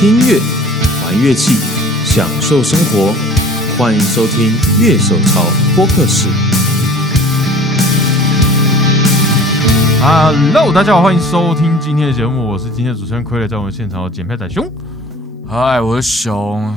听音乐，玩乐器，享受生活。欢迎收听《乐手潮播客室》。Hello，大家好，欢迎收听今天的节目，我是今天的主持人傀儡，在我们现场的剪片仔熊，嗨，我是熊。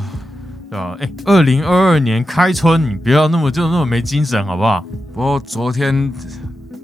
对吧？哎，二零二二年开春，你不要那么就那么没精神，好不好？不过昨天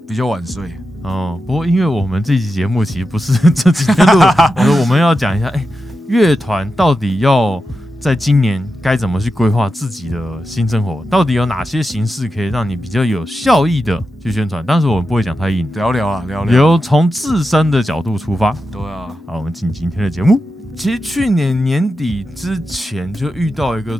比较晚睡，哦，不过因为我们这期节目其实不是 这几天录，我说我们要讲一下，哎，乐团到底要在今年该怎么去规划自己的新生活？到底有哪些形式可以让你比较有效益的去宣传？但是我们不会讲太硬，聊聊啊，聊聊。由从自身的角度出发。对啊，好，我们进今天的节目。其实去年年底之前就遇到一个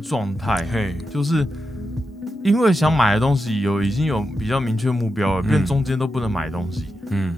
状态，嘿，就是因为想买的东西有已经有比较明确目标了，变中间都不能买东西，嗯，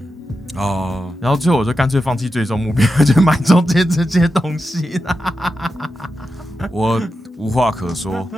哦，然后最后我就干脆放弃最终目标，就买中间这些东西啦。我无话可说。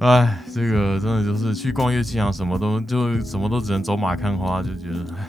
哎，这个真的就是去逛乐器行，什么都就什么都只能走马看花，就觉得，哎，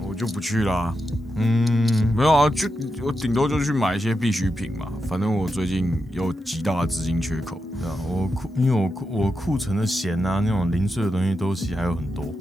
我就不去啦。嗯，没有啊，就我顶多就去买一些必需品嘛。反正我最近有极大的资金缺口。对啊，我库因为我库我库存的弦啊，那种零碎的东西都其实还有很多。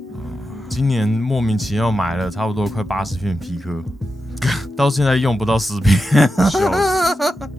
今年莫名其妙买了差不多快八十片皮克，到现在用不到十片。笑死。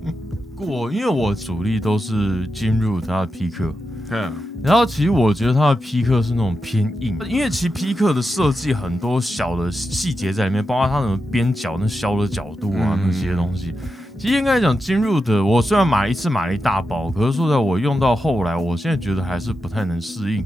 我因为我主力都是进入它的皮克，哼然后其实我觉得它的皮克是那种偏硬，因为其实皮克的设计很多小的细节在里面，包括它的边角那削的角度啊、嗯那些东西。其实应该讲进入的，我虽然买一次买了一大包，可是说在我用到后来，我现在觉得还是不太能适应。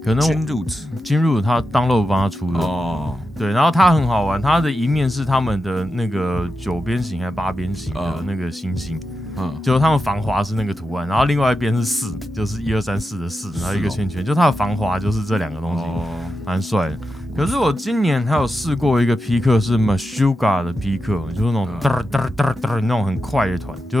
可能金入子进入它 download 帮他出的，哦，对，然后它很好玩，它的一面是他们的那个九边形还是八边形的嗯。那个星星，嗯，就他们防滑是那个图案，然后另外一边是四，就是一二三四的四，然后一个圈圈，就它的防滑就是这两个东西，哦，蛮帅的。可是我今年还有试过一个皮克是 Mashuga 的皮克，就是那种嗯。嘚儿嘚嘚嘚儿那种很快的团，就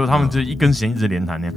是他们就一根弦一直连弹那样。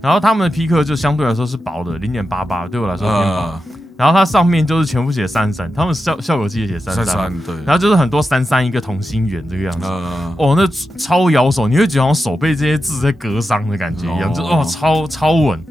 然后他们的皮克就相对来说是薄的，零点八八，对我来说偏薄。呃，然后它上面就是全部写三三，他们效效果器也写三三，对，然后就是很多三三一个同心圆这个样子。呃，哦，那超摇手，你会觉得好像手被这些字在割伤的感觉一样，哦就哦超超稳，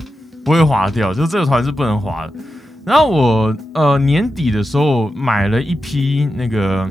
不会滑掉，就是这个团是不能滑的。然后我呃年底的时候买了一批那个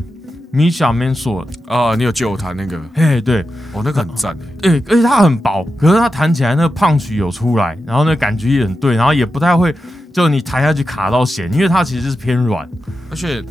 米小 man 索，啊，你有借我弹那个？嘿对，哦，那个很赞诶。诶，而且它很薄，可是它弹起来那个胖曲有出来，然后那感觉也很对，然后也不太会就你弹下去卡到弦，因为它其实是偏软。而且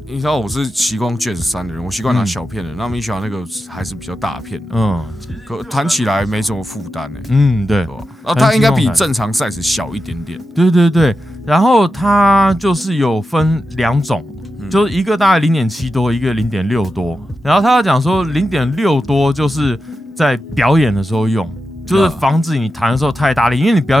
你知道我是习惯 Jazz 三的人，我习惯拿嗯小片的，那米小那个还是比较大片的，嗯。可弹起来没什么负担诶，嗯，对。对吧？然后它应该比正常 size 小一点点，对对对，然后它就是有分两种，嗯。就是一个大概零点七多，一个零点六多。然后他要讲说零点六多就是在表演的时候用，就是啊防止你弹的时候太大力，因为你表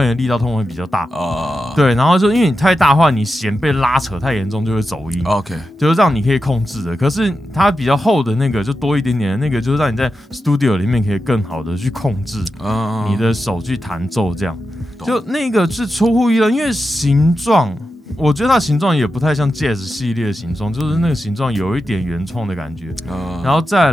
演的力道通常会比较大。呃，对，然后就因为你太大的话，你弦被拉扯太严重就会走音，，OK，就是让你可以控制的。可是它比较厚的那个就多一点点的那个，就是让你在 studio 里面可以更好的去控制嗯，你的手去弹奏，这样。懂。就那个是出乎意料，因为形状，我觉得它形状也不太像 Jazz 系列的形状，就是那个形状有一点原创的感觉。呃，然后再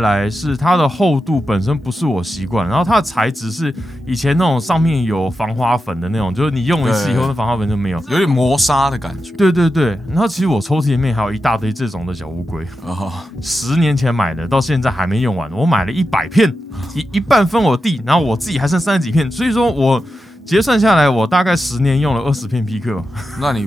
来是它的厚度本身不是我习惯，然后它的材质是以前那种上面有防花粉的那种，就是你用一次以后那防花粉就没有。有点磨砂的感觉对对对，然后其实我抽屉里面还有一大堆这种的小乌龟，啊，十年前买的，到现在还没用完。我买了一百片，一一半分我弟，然后我自己还剩三十几片，所以说我结算下来，我大概十年用了二十片皮克。那你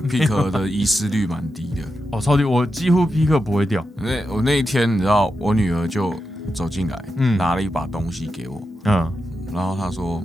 pick 的遗失率蛮低的。哦，超级，我几乎皮克不会掉。那我那一天你知道，我女儿就走进来，嗯拿了一把东西给我，嗯，然后她说。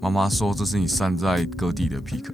妈妈说：“这是你散在各地的 pick。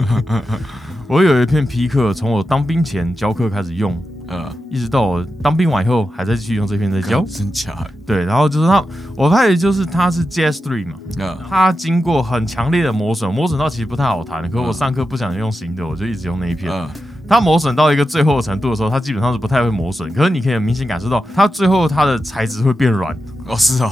我有一片皮克，从我当兵前教课开始用，”呃，一直到我当兵完以后，还在继续用这片在教。真假的？对，然后就是他，我发现就是他是 Jazz Three 嘛，呃，它经过很强烈的磨损，磨损到其实不太好弹。可是我嗯上课不想用新的，我就一直用那一片。嗯，它磨损到一个最后的程度的时候，它基本上是不太会磨损。可是你可以明显感受到，它最后它的材质会变软。哦，是哦，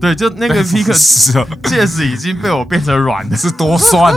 对，就那个皮 克是哦，戒指 已经被我变成软的。是多酸。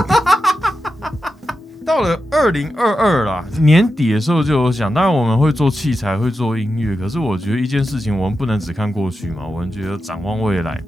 到了二零二二啦，年底的时候就有想，当然我们会做器材，会做音乐，可是我觉得一件事情，我们不能只看过去嘛，我们觉得展望未来。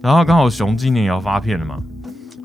然后刚好熊今年也要发片了嘛，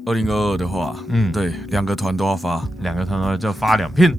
二零二二的话，嗯，，对，两个团都要发。两个团都要发两片。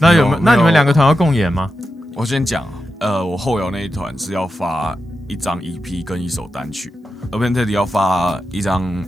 那有没有？那你们两个团要共演吗？我先讲，呃，我后摇那一团是要发一张 EP 跟一首单曲，而 p e n t e d 要发一张，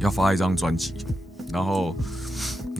要发一张专辑，然后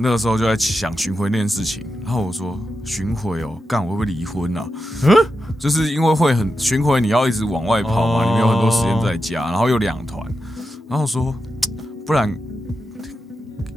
那个时候就在想巡回那件事情，然后我说巡回哦，干我会不会离婚啊？嗯就是因为会很巡回，你要一直往外跑嘛，哦你没有很多时间在家，然后有两团，然后说不然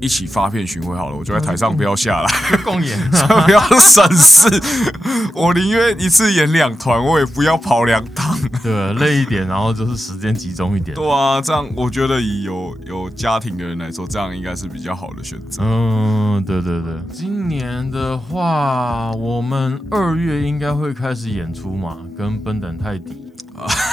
一起发片巡回好了，我就在台上不要下来。共演。不要省事，我宁愿一次演两团，我也不要跑两趟。对，累一点，然后就是时间集中一点。对啊，这样我觉得以有有家庭的人来说，这样应该是比较好的选择。嗯，对对对，今年的话，我们二月应该会开始演出嘛，跟奔等泰迪。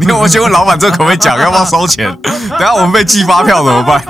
你看，我先问老板这可不可以讲，要不要收钱？等下我们被寄发票怎么办？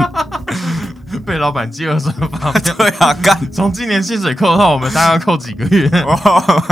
被老板接二三发票，对啊，干，从今年薪水扣的话，我们大概扣几个月？哦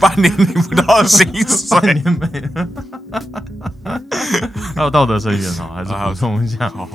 半年领不到薪水。半年没了。还有道德声援哈，还是补充一下。好，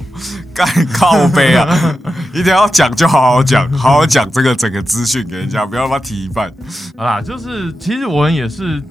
干靠背啊！一定要讲就好好讲，好好讲这个整个资讯给人家，不要把它提一半。好啦，就是其实我们也是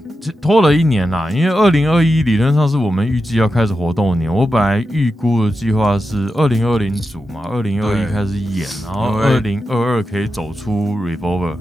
拖了一年啦，因为二零二一理论上是我们预计要开始活动的年。我本来预估的计划是二零二零组嘛，二零二一开始演，然后因二为零二二可以走出 Revolver。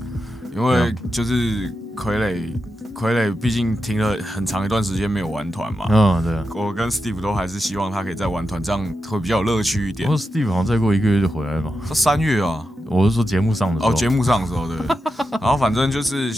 因为就是傀儡，傀儡毕竟停了很长一段时间没有玩团嘛。嗯，对。我跟 Steve 都还是希望他可以再玩团，这样会比较有乐趣一点。Steve 好像再过一个月就回来了嘛。他三月啊，我是说节目上的时候。哦，节目上的时候对。然后反正就是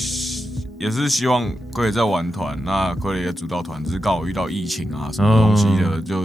也是希望傀儡在玩团，那傀儡也主导团只是刚好遇到疫情啊什么东西的，就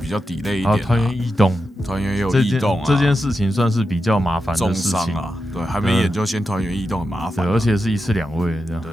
比较 delay 一点、啊团员啊。异动，团员也有异动啊，这件事情算是比较麻烦重的事情。伤啊，对，还没演就先团员异动很麻，烦啊、而且是一次两位这样。对，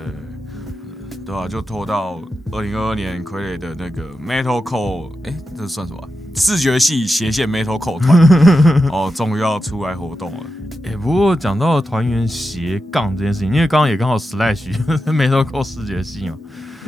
对啊，就拖到二零二二年傀儡的那个 Metal Core，哎、这算什么啊？视觉系斜线 Metal Core 团 哦，终于要出来活动了。哎、不过讲到团员斜杠这件事情，因为刚刚也刚好 Slash 没头扣视觉性嘛，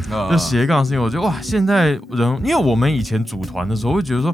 呃就斜杠是因为我觉得哇，现在人，因为我们以前组团的时候会觉得说，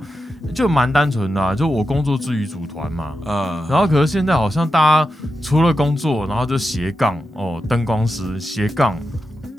就蛮单纯的、啊，就我工作之余组团嘛。嗯，然后可是现在好像大家除了工作，然后就斜杠哦，灯光师斜杠。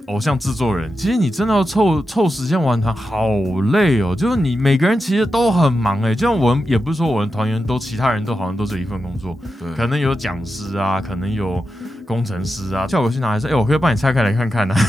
偶像制作人，其实你真的要凑凑时间玩团，好累哦。就是你每个人其实都很忙哎，就像我们也不是说我们团员都其他人都好像都是一份工作，对，可能有讲师啊，可能有工程师啊，叫我去拿来说，哎、我可以帮你拆开来看看啊。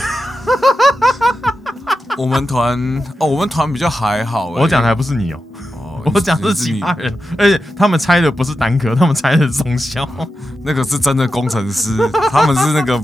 我们团哦，我们团比较还好、欸。我讲的还不是你哦，哦，我讲的是其他人，而且他们拆的不是单壳，他们拆的是中销。那个是真的工程师，他们是那个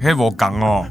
黑魔港哦，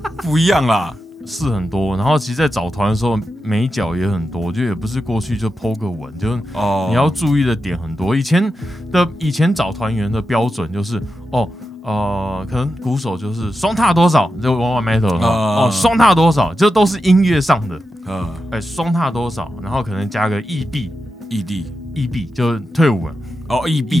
不一样啦。是很多，然后其实，在找团的时候，美角也很多，我觉得也不是过去就 PO 个文，就哦，你要注意的点很多。以前的以前找团员的标准就是，哦，呃，可能鼓手就是双踏多少，就 One One Metal 啊。哦，双踏多少，就都是音乐上的，呃，哎，双踏多少，然后可能加个 E B E D E B，就退伍了。哦，异地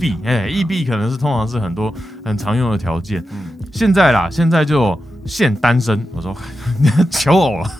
，EB 哎，EB 可能是通常是很多很常用的条件。嗯。现在啦，现在就限单身。我说 求偶了，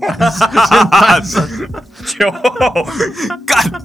单身。限单身，球干，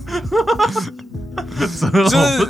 就是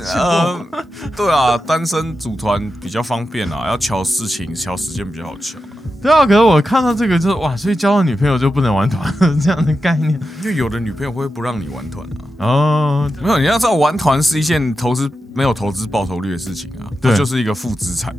求偶。呃，对啊，单身组团比较方便啊，要瞧事情、瞧时间比较好瞧，对啊。可是我看到这个就是哇，所以交了女朋友就不能玩团这样的概念因为有的女朋友会不让你玩团啊。哦。没有，你要知道玩团是一件投资没有投资报酬率的事情啊，对就是一个负资产。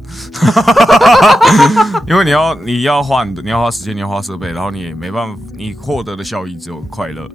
因为你要你要花你的你要花时间，你要花设备，然后你也没办法，你获得的效益只有快乐。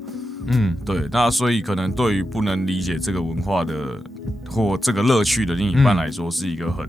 嗯，对，那所以可能对于不能理解这个文化的或这个乐趣的另一半嗯来说，是一个很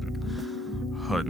很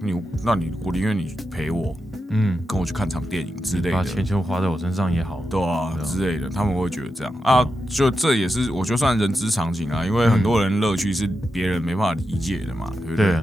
你那你我宁愿你陪我嗯，跟我去看场电影之类的。把钱就花在我身上也好。对啊之类的，他们会觉得这样啊，就这也是我就算人之常情啊，因为很多人乐趣是别人没办法理解的嘛，对不对？对，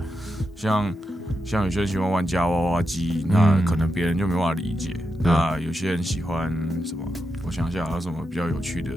像像有些人喜欢玩夹娃娃机，那嗯可能别人就没办法理解。对那有些人喜欢什么？我想想，还有什么比较有趣的？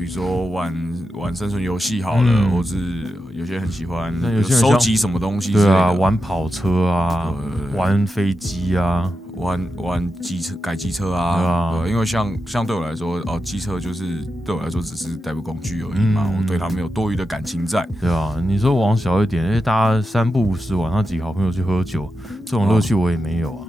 比如说玩玩生存游戏好了，嗯。或是有些人很喜欢那有些人像收集什么东西之类的。对啊，玩跑车啊，玩飞机啊，玩玩机车改机车啊。对啊。因为像像对我来说，哦，机车就是对我来说只是代步工具而已嘛，嗯。我对它没有多余的感情在。对啊，你说往小一点，因为大家三不五时晚上几个好朋友去喝酒，这种乐趣我也没有啊。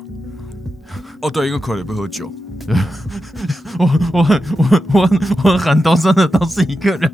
哦，对，因为可能不喝酒，我我很我我我很多真的都是一个人，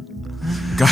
干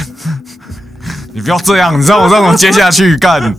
你不要这样，你知道我让我接下去干，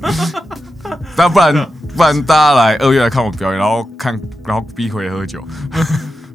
那不然不然大家来二月来看我表演，然后看然后逼回来喝酒，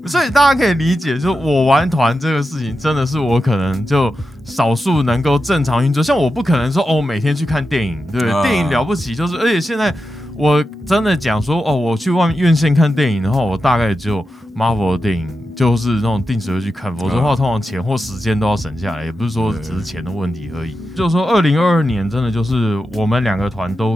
所以大家可以理解，就我玩团这个事情，真的是我可能就少数能够正常运作。像我不可能说哦，每天去看电影，对不对？啊电影了不起，就是而且现在我真的讲说哦，我去外面院线看电影的话，我大概只有 Marvel 的电影，就是那种定时会去看，否则的话，啊通常钱或时间都要省下来，也不是说只是钱的问题而已。就是说，二零二二年真的就是我们两个团都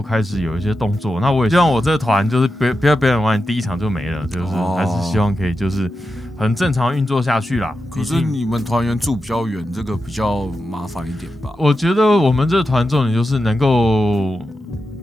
开始有一些动作，那我也希望我这个团就是别不要表演完第一场就没了，就是哦还是希望可以就是很正常运作下去啦。可是你们团员住比较远，这个比较麻烦一点吧？我觉得我们这个团重点就是能够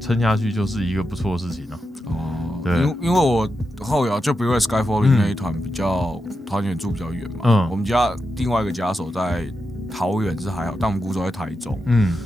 撑下去，就是一个不错的事情了。哦，对。因为因为我后摇就比如说 Skyfall 那一团比较团员住比较远嘛，嗯。我们家另外一个家手在桃园是还好，但我们鼓手在台中，嗯。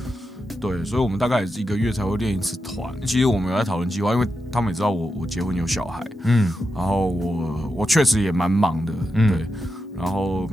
对，所以我们大概也是一个月才会练一次团。其实我们有在讨论计划，因为他们也知道我我结婚有小孩，嗯。然后我我确实也蛮忙的，嗯。对，然后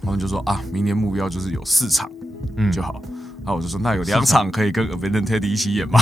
他们就说啊，明年目标就是有四场嗯，就好。然后我就说，那有两场可以跟 Abandon Teddy 一起演吗？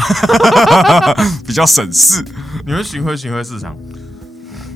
比较省事。你们巡回巡回市场，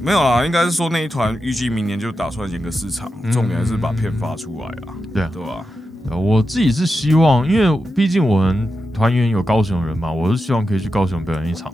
没有啦，应该是说那一团预计明年就打算演个市场，嗯重点还是把片发出来啊，对啊对吧？呃我自己是希望，因为毕竟我们团员有高雄人嘛，我是希望可以去高雄表演一场。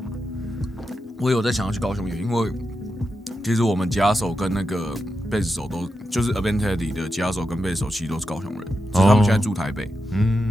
我有在想要去高雄演，因为其实我们吉他手跟那个贝斯手都就是 Abandon Teddy 的吉他手跟贝斯手其实都是高雄人，只是他们现在住台北，嗯，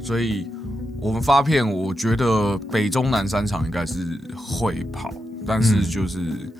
所以我们发片，我觉得北中南三场应该是会跑，但是就是。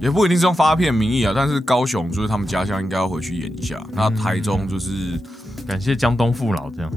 也不一定是用发片名义啊，但是高雄就是他们家乡，应该要回去演一下。那台中就是感谢江东父老这样。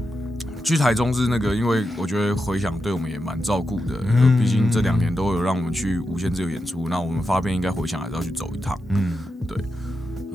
去台中是那个，因为我觉得回想对我们也蛮照顾的，嗯毕竟这两年都有让我们去无限自由演出，那我们发片应该回想还是要去走一趟。嗯，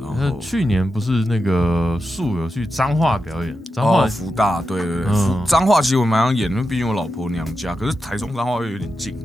然那后去年不是那个树有去彰化表演，彰化哦，福大，对对对，彰化其实我蛮想演，因为毕竟我老婆娘家，可是台中彰化又有点近，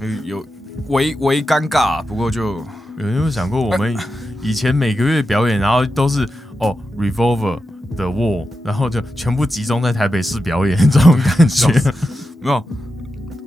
有有微微尴尬，不过就有没有想过，我们 以前每个月表演，然后都是哦 Revolver 的 Wall，然后就全部集中在台北市表演这种感觉。没有，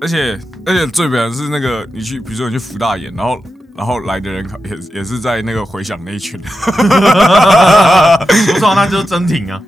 而且而且最表的是那个你去，比如说你去福大演，然后然后来的人也也是在那个回响那一群，不错，那就是真挺啊。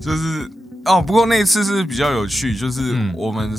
就是哦，不过那一次是比较有趣，就是嗯。我们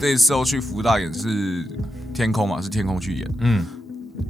那时候去福大演是天空嘛，是天空去演，嗯。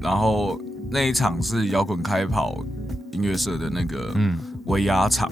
然后那一场是摇滚开跑音乐社的那个嗯。维亚场，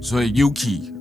所以 Yuki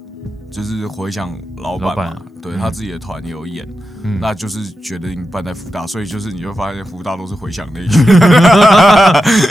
就是回想老板嘛，对他自己的团也有演，嗯。那就是决定办在福大，所以就是你会发现福大都是回响那一群，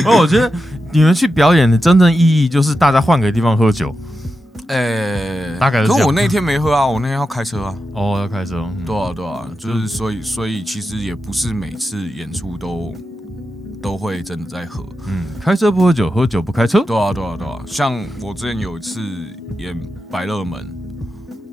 而 我觉得你们去表演的真正意义就是大家换个地方喝酒。诶、大概是可我那天没喝啊，我那天要开车啊，哦，要开车。嗯。对啊对啊，就是所以所以其实也不是每次演出都都会真的在喝，嗯，开车不喝酒，喝酒不开车。对啊对啊对啊，像我之前有一次演百乐门，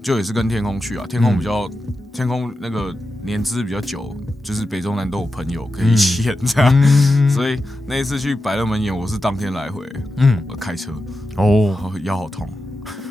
就也是跟天空去啊，天空比较、天空那个年资比较久，就是北中南都有朋友可以一起演这样，嗯。所以那一次去百乐门演，我是当天来回，嗯。我开车，哦。腰好痛。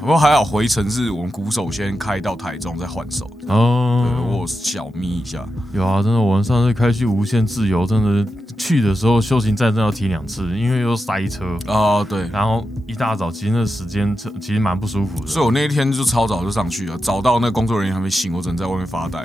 不过还好，回程是我们鼓手先开到台中，再换手。对，哦，我有小眯一下。有啊，真的，我们上次开去无限自由，真的去的时候修行站真的要停两次，因为又塞车，啊、对，然后一大早其实那时间其实蛮不舒服的。所以我那一天就超早就上去了，早到那工作人员还没醒，我只能在外面发呆，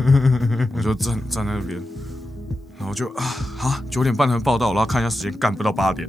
我就站站在那边，然后就啊啊九点半才报道，然后看一下时间，干不到八点，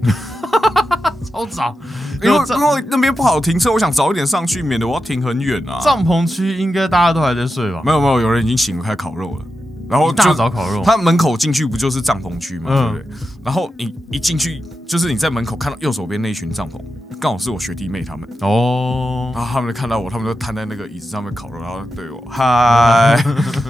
超早，因为因为那边不好停车，我想早一点上去，免得我要停很远啊。帐篷区应该大家都还在睡吧？没有没有，有人已经醒了，开始烤肉了，然后就早烤肉，他门口进去不就是帐篷区嘛，嗯对不对？然后你一进去，就是你在门口看到右手边那一群帐篷，刚好是我学弟妹他们，哦，然后他们就看到我，他们就瘫在那个椅子上面烤肉，然后对我嗨，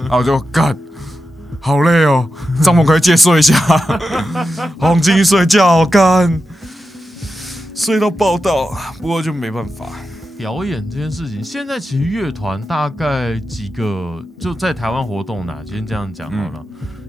然后我就干，好累哦，帐篷可以借睡一下，黄金睡觉干，睡到爆到，不过就没办法。表演这件事情，现在其实乐团大概几个就在台湾活动呢，先这样讲好了。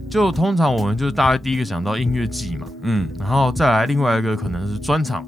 就通常我们就大概第一个想到音乐季嘛，嗯，然后再来另外一个可能是专场，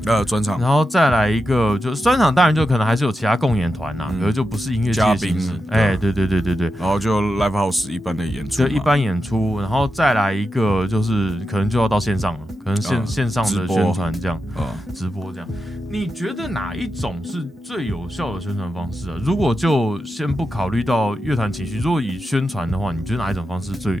呃，专场，然后再来一个就是专场，当然就可能还是有其他共演团呐，嗯可是就不是音乐季嘉宾的形式。对啊哎，对对对对对，然后就 live house 一般的演出，就一般演出，然后再来一个就是可能就要到线上了，可能线、啊线上的宣传这样。呃，直播这样，你觉得哪一种是最有效的宣传方式啊？如果就先不考虑到乐团情绪，如果以宣传的话，你觉得哪一种方式最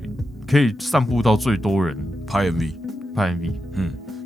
可以散布到最多人拍 MV。拍 MV？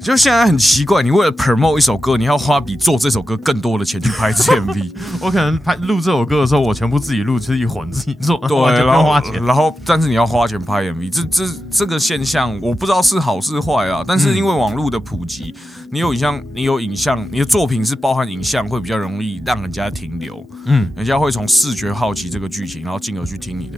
就现在很奇怪，你为了 promote 一首歌，你要花比做这首歌更多的钱去拍这 MV。我可能拍录这首歌的时候，我全部自己录，自己混自己做，完对，然后花钱。然后但是你要花钱拍 MV，这这这个现象我不知道是好是坏啊。但是因为网络的普及，你有影像，你有影像，你的作品是包含影像，会比较容易让人家停留。嗯人家会从视觉好奇这个剧情，然后进而去听你的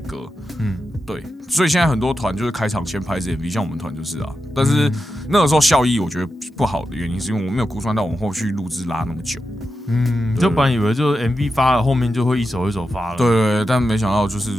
歌。嗯，对，所以现在很多团就是开场先拍这 MV，像我们团就是啊。但是那个时候效益我觉得不好的原因，是因为我没有估算到我们后续录制拉那么久。嗯，就本来以为就是 MV 发了，后面就会一首一首发了。对对对，但没想到就是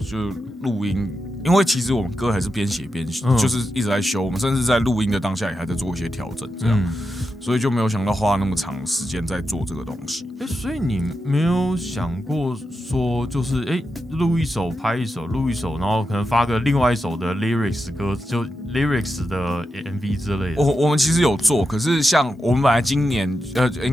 就录音，因为其实我们歌还是边写边，嗯就是一直在修，我们甚至在录音的当下也还在做一些调整，这样，嗯，所以就没有想到花那么长时间在做这个东西。哎、所以你没有想过说，就是哎，录、一首拍一首，录一首，然后可能发个另外一首的 lyrics 歌，就 lyrics 的 MV 之类的。我我们其实有做，可是像我们本来今年呃，应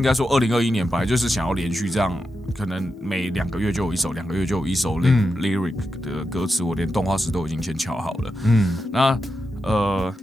该说二零二一年本来就是想要连续这样，可能每两个月就有一首，两个月就有一首 ly、嗯 lyric 的歌词，我连动画师都已经先敲好了。嗯那呃，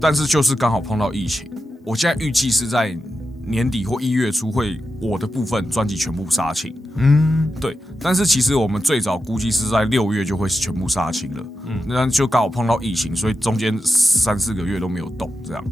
但是就是刚好碰到疫情，我现在预计是在年底或一月初会我的部分专辑全部杀青。嗯对，但是其实我们最早估计是在六月就会全部杀青了，嗯，那就刚好碰到疫情，所以中间三四个月都没有动，这样。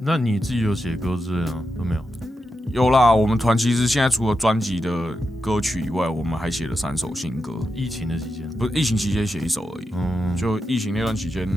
那你自己有写歌之类的吗？都没有。有啦，我们团其实现在除了专辑的歌曲以外，我们还写了三首新歌，疫情的期间，不是疫情期间写一首而已。嗯，就疫情那段期间，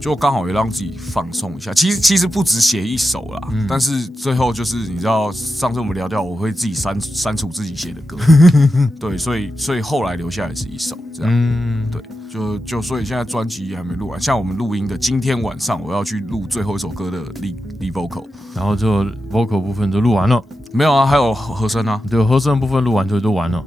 就刚好也让自己放松一下。其实其实不止写一首啦，嗯。但是最后就是你知道，上次我们聊掉，我会自己删删除自己写的歌，对，所以所以后来留下来是一首这样。嗯，对，就就所以现在专辑还没录完，像我们录音的今天晚上，我要去录最后一首歌的 lead lead vocal。然后就 vocal 部分就录完了，没有啊，还有和和声啊，对，和声部分录完就就完了。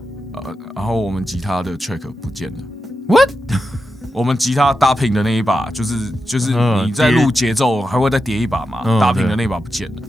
呃，然后我们吉他的 track 不见了。What？我们吉他搭平的那一把，就是就是你在录节奏还会再叠一把嘛，嗯搭平的那把不见了。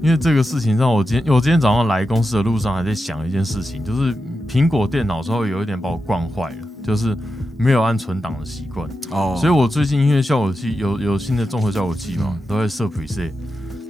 因为这个事情让我今天，我今天早上来公司的路上还在想一件事情，就是苹果电脑稍微有一点把我惯坏了，就是没有按存档的习惯。哦，所以我最近音乐效果器有有新的综合效果器嘛，都在设 preset，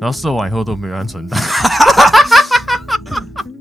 然后设完以后都没有按存档。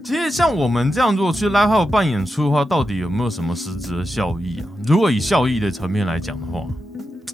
其实像我们这样，如果去 live house 办演出的话，到底有没有什么实质的效益啊？如果以效益的层面来讲的话，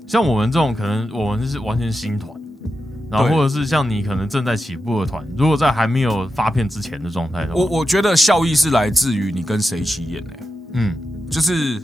像我们这种可能我们是完全新团，然后或者是像你可能正在起步的团，如果在还没有发片之前的状态的话，我我觉得效益是来自于你跟谁一起演诶、嗯就是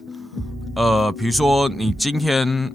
呃，比如说你今天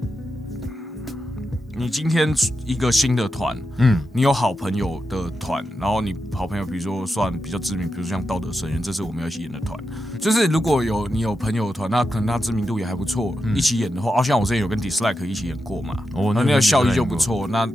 你今天一个新的团，嗯你有好朋友的团，然后你好朋友，比如说算比较知名，比如说像道德圣人，这是我们要一起演的团。就是如果有你有朋友的团，那可能他知名度也还不错，一起演的话，哦，像我之前有跟 Dislike 一起演过嘛，哦那那个效益就不错。那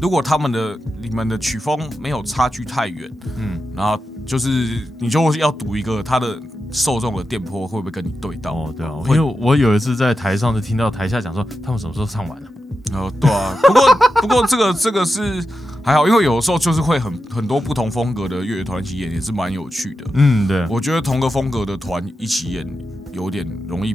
如果他们的你们的曲风没有差距太远，嗯，然后就是你就要赌一个他的受众的电波会不会跟你对到？哦对啊，因会为我有一次在台上就听到台下讲说他们什么时候唱完了、哦，对啊，不过 不过这个这个是还好，因为有的时候就是会很很多不同风格的乐团一起演，也是蛮有趣的。嗯，对。我觉得同个风格的团一起演有点容易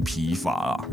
疲乏啊。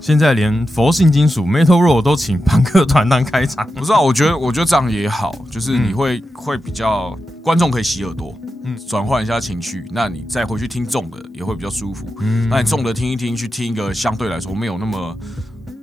现在连佛性金属 Metal Roll 都请朋克团当开场，不知道，我觉得我觉得这样也好，就是嗯你会、会比较观众可以洗耳朵，嗯嗯，转换一下情绪，那你再回去听重的也会比较舒服。嗯那你重的听一听，去听一个相对来说没有那么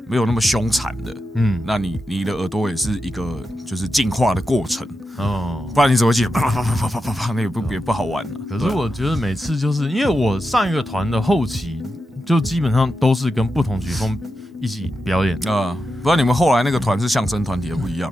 没有那么凶残的，嗯，那你你的耳朵也是一个就是进化的过程。哦。不然你怎么记得啪啪啪啪啪啪啪，那也不也不好玩了。可是我觉得每次就是因为我上一个团的后期，就基本上都是跟不同曲风一起表演。呃，不知道你们后来那个团是相声团体的不一样，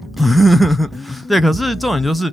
对，可是重点就是，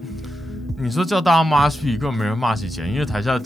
你说叫大家 march p 根本没人骂起钱，因为台下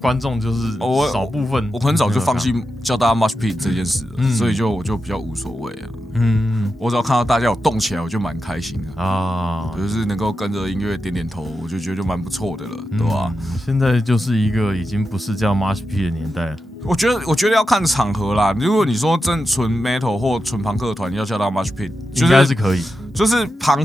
观众就是少部分。我很早就放弃叫大家 much pit 这件事了，嗯所以就我就比较无所谓啊。嗯我只要看到大家有动起来，我就蛮开心的。啊，就是能够跟着音乐点点头，我就觉得就蛮不错的了，对吧？嗯现在就是一个已经不是叫 march p 的年代了。我觉得，我觉得要看场合啦。如果你说真纯 metal 或纯朋克团要叫到 much pit，就应该是是可以，就是朋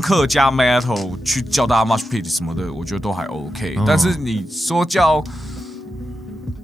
克加 metal 去叫大家 much pit 什么的，我觉得都还 OK、哦但是你说叫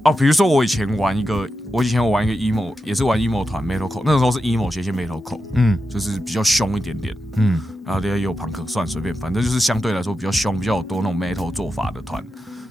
哦，比如说我以前玩一个，我以前我玩一个 emo，也是玩 emo 团 metal core，那个时候是 emo 斜线 metal core，嗯就是比较凶一点点。嗯然后也有朋克，算随便，反正就是相对来说比较凶、比较有多那种 metal 做法的团。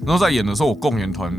然后在演的时候，我共演团，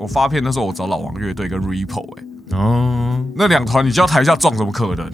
我发片那时候我找老王乐队跟 Repo，哎、哦，那两团你叫台下撞怎么可能？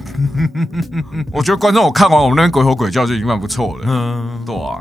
我觉得观众我看完我们那边鬼吼鬼叫就已经蛮不错了，嗯，对啊。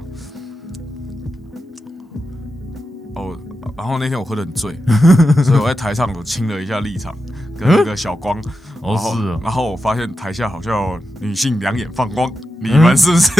哦，然后那天我喝得很醉，所以我在台上我亲了一下立场跟那个小光，哦是哦，然后我发现台下好像有女性两眼放光，你们是不是？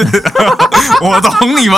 我懂你们，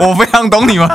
我非常懂你们。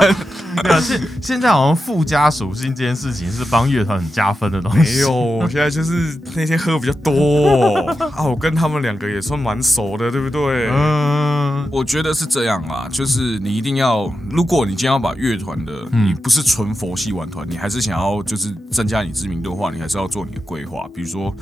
对啊，现现在好像附加属性这件事情是帮乐团很加分的东西。没有，我现在就是那天喝比较多啊，我跟他们两个也算蛮熟的，对不对？嗯我觉得是这样啦，就是你一定要，如果你今天要把乐团的，嗯你不是纯佛系玩团，你还是想要就是增加你知名度的话，你还是要做你的规划，比如说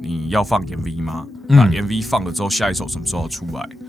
你要放 MV 吗？那 MV 放了之后，下一首什么时候出来？嗯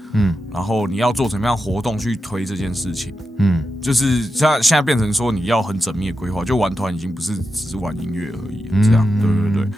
然后你要做什么样活动去推这件事情？嗯就是现在现在变成说你要很缜密的规划，就玩团已经不是只是玩音乐而已了，这样、嗯对对对。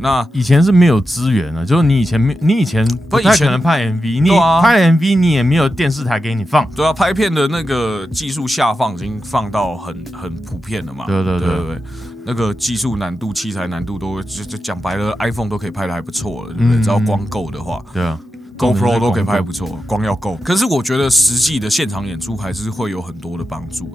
那以前是没有资源的，就是你以前没，你以前不太可能拍 MV，你拍 MV 你也没有电视台给你放。对啊，拍片的那个技术下放已经放到很很普遍了嘛。对对对对对，那个技术难度、器材难度都就就讲白了，iPhone 都可以拍的还不错了，对不对？嗯只要光够的话对啊，GoPro 都可以拍得不不错，光要够。可是我觉得实际的现场演出还是会有很多的帮助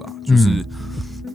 啊，就是。嗯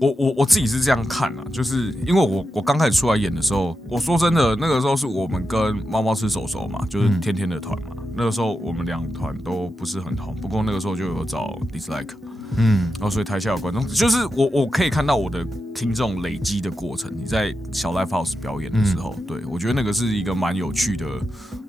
我我我自己是这样看啊，就是因为我我刚开始出来演的时候，我说真的，那个时候是我们跟猫猫吃手手嘛，就是天天的团嘛。那个时候我们两团都不是很红，不过那个时候就有找 dislike，嗯然后所以台下有观众，就是我我可以看到我的听众累积的过程。你在小 live house 表演的时候，对我觉得那个是一个蛮有趣的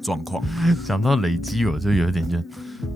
状况。讲到累积，我就有一点就，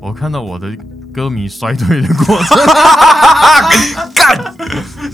我看到我的歌迷衰退的过程，干，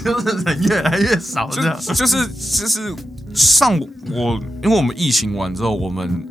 就是人越来越少就这样。就是就是上我，因为我们疫情完之后，我们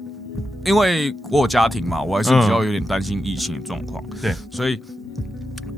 因为我有家庭嘛，我还是比较有点担心疫情的状况，对，所以。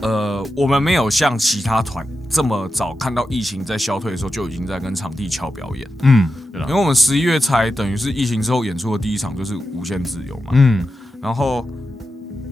呃，我们没有像其他团这么早看到疫情在消退的时候就已经在跟场地敲表演，嗯，对了因为，我们十一月才等于是疫情之后演出的第一场就是无限自由嘛，嗯。然后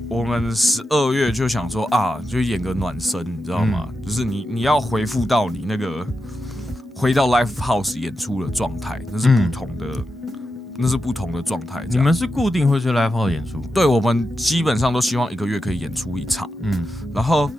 我们十二月就想说啊，就演个暖身，你知道吗？嗯。就是你你要回复到你那个回到 live house 演出的状态，那是不同的，那是不同的状态。你们是固定会去 live house 演出？对我们基本上都希望一个月可以演出一场，嗯然后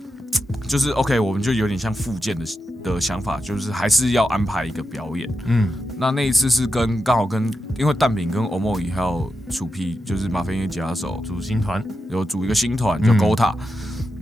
就是 OK，我们就有点像复健的的想法，就是还是要安排一个表演。嗯那那一次是跟刚好跟因为蛋饼跟欧莫伊还有楚皮，就是马飞音乐吉他手，组新团，有组一个新团叫嗯 Gota，、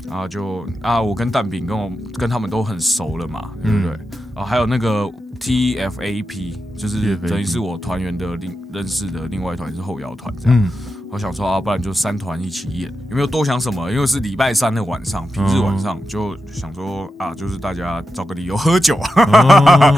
然后就啊，我跟蛋饼跟我跟他们都很熟了嘛，对不对？啊，还有那个 TFAP，就是等于是我团员的另认识的另外一团是后摇团这样。嗯我想说啊，不然就三团一起演，有没有多想什么？因为是礼拜三的晚上，平日晚上，就想说啊，就是大家找个理由喝酒啊。哦 哇，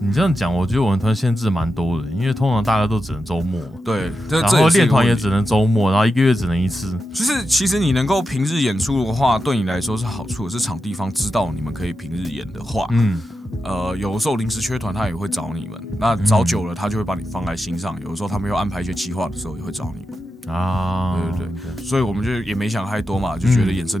你这样讲，我觉得我们团限制蛮多的，因为通常大家都只能周末，对，这然后练团也只能周末，然后一个月只能一次。就是其实你能够平日演出的话，对你来说是好处，是场地方知道你们可以平日演的话，嗯呃，有的时候临时缺团他也会找你们，那找久了他就会把你放在心上，有的时候他们又安排一些计划的时候也会找你们，啊，对对所以我们就也没想太多嘛，就觉得演身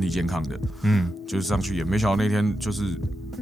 体健康的，嗯，就是上去演，没想到那天就是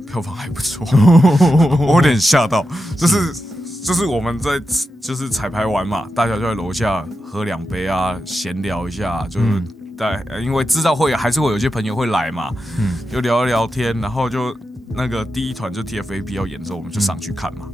票房还不错，我有点吓到，就是。就是我们在就是彩排完嘛，大家就在楼下喝两杯啊，闲聊一下，就是嗯。在、呃因为知道会还是会有些朋友会来嘛，嗯。就聊一聊天，然后就那个第一团就 TFAP 要演的时候，我们就上去看嘛，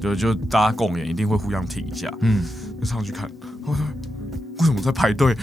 就就大家共演一定会互相挺一下，嗯，就上去看，我说为什么在排队？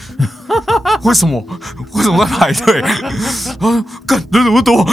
为什么？为什么在排队？啊，干人怎么多？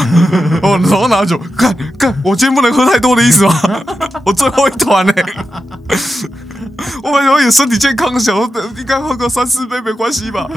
我手上拿酒，干干，我今天不能喝太多的意思吗？我最后一团呢、我本来也身体健康，想说应该喝个三四杯没关系吧。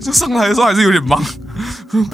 就上来的时候还是有点忙，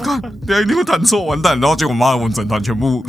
看，等下一定会弹错，完蛋。然后结果妈的，我们整团全部。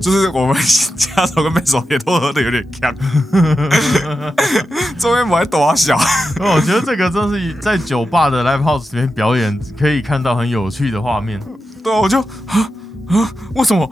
就是我们家手跟妹手也都喝的有点呛，中间我还躲小，我觉得这个真是在酒吧的 live house 里面表演，可以看到很有趣的画面。对啊，我就啊啊，为什么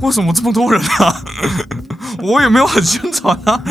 为什么这么多人啊？我也没有很宣传啊，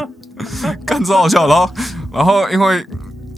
干超好笑。然后然后因为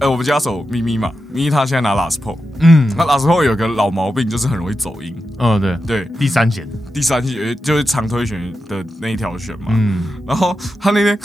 呃我们家手咪咪嘛，咪咪他现在拿 Last Pro，嗯，那 Last Pro 有个老毛病就是很容易走音，嗯，对，对，第三弦，第三弦就是长推弦的那一条弦嘛，嗯，然后他那天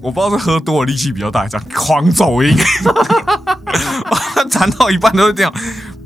我不知道是喝多了力气比较大，这样狂走音，他弹到一半都是这样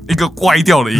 一个歪掉的音，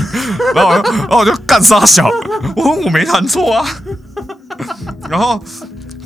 然后我就然后我就干杀小，我说我没弹错啊，然后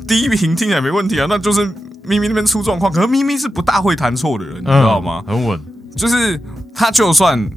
第一瓶听起来没问题啊，那就是咪咪那边出状况，可是咪咪是不大会弹错的人，你知道吗？很稳，就是他就算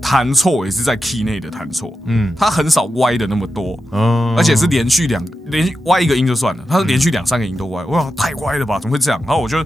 弹错，也是在 key 内的弹错，嗯他很少歪的那么多。嗯，而且是连续两连续歪一个音就算了，他是连续两三个音都歪，我想太歪了吧，怎么会这样？然后我就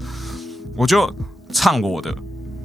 我就唱我的，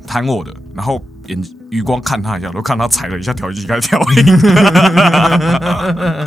弹我的，然后眼余光看他一下，都看他踩了一下调音器开始调音，哎、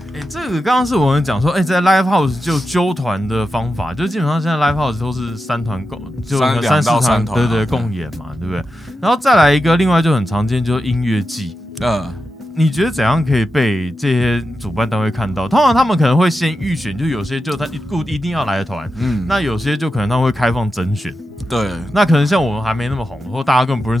这个刚刚是我们讲说，哎、在 live house 就揪团的方法，就基本上现在 live house 都是三团共，就三到三团对对，共演嘛，对不对？然后再来一个，另外就很常见，就是音乐季。嗯，你觉得怎样可以被这些主办单位看到？通常他们可能会先预选，就有些就他一固一定要来的团，嗯，那有些就可能他们会开放甄选。对，那可能像我们还没那么红，或大家根本不认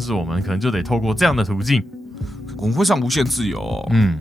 识我们，可能就得透过这样的途径。我们会上无限自由、哦。嗯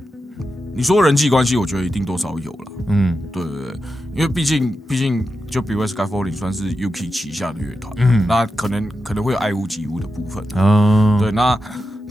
你说人际关系，我觉得一定多少有了，嗯。对对对，因为毕竟毕竟就比如 Skyfalling 算是 Yuki 旗下的乐团，嗯，那可能可能会有爱屋及乌的部分，哦，对，那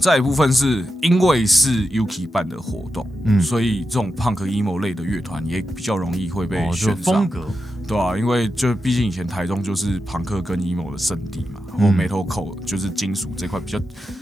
再一部分是因为是 Yuki 办的活动，嗯。所以这种 punk emo 类的乐团也比较容易会被选上，风格，对啊，因为就毕竟以前台中就是朋克跟 emo 的圣地嘛，然后嗯 metalcore 就是金属这块比较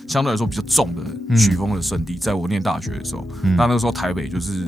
相对来说比较重的曲风的圣地，在我念大学的时候，嗯。那那个时候台北就是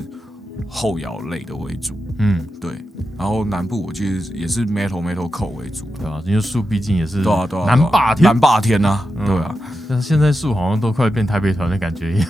后摇类的为主，嗯，对，然后南部我记得也是 metal metalcore 为主，对吧、因为树毕竟也是对啊对啊，南霸天南，霸天啊，嗯对啊。但是现在树好像都快变台北团的感觉一样。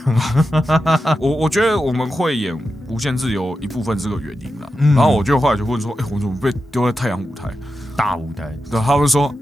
我我觉得我们会演无限自由一部分是这个原因啦。嗯然后我就后来就问说，哎、我怎么被丢在太阳舞台？大舞台，对，他们说。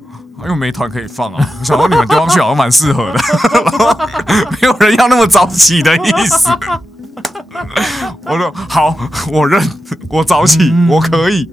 因为没团可以放啊，我 想说你们丢上去好像蛮适合的，然后没有人要那么早起的意思。我说好，我认，我早起，嗯我可以。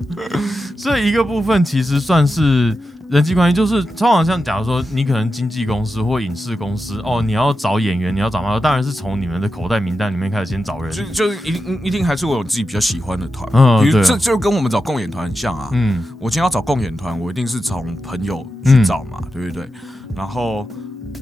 这一个部分其实算是人际关系，就是通常像假如说你可能经纪公司或影视公司哦，你要找演员，你要找嘛，当然是从你们的口袋名单里面开始先找人。就就是一定一定还是我有自己比较喜欢的团，嗯对比如这就跟我们找共演团很像啊。嗯我今天要找共演团，我一定是从朋友去找嘛，对不对？然后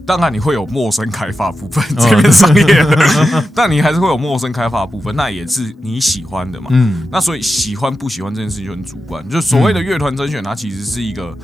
当然你会有陌生开发部分，嗯。这边商业的，但你还是会有陌生开发部分，那也是你喜欢的嘛。嗯。那所以喜欢不喜欢这件事情就很主观，就所谓的乐团甄选，它其实是一个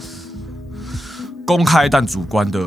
公开但主观的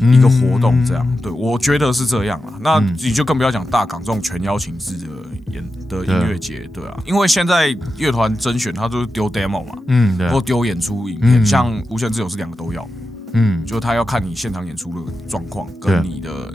一个活动，这样。对我觉得是这样啦。那嗯。你就更不要讲大港这种全邀请制的演的音乐节，对啊，因为现在乐团甄选它都是丢 demo 嘛，嗯，对。或，丢演出影片，嗯。像无限自由是两个都要，嗯。就他要看你现场演出的状况跟你的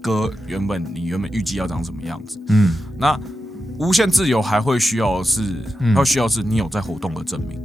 歌原本你原本预计要长什么样子。嗯。那无限自由还会需要是，嗯。它会需要是你有在活动的证明，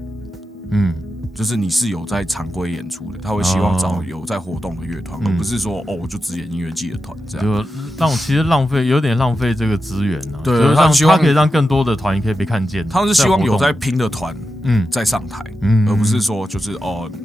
嗯。就是你是有在常规演出的，他会希望找哦有在活动的乐团，嗯。而不是说哦我就只演音乐季的团这样。就让其实浪费有点浪费这个资源呢、啊，对就是让他希望他可以让更多的团可以被看见。他们是希望有在拼的团嗯。在上台，嗯，而不是说就是哦，你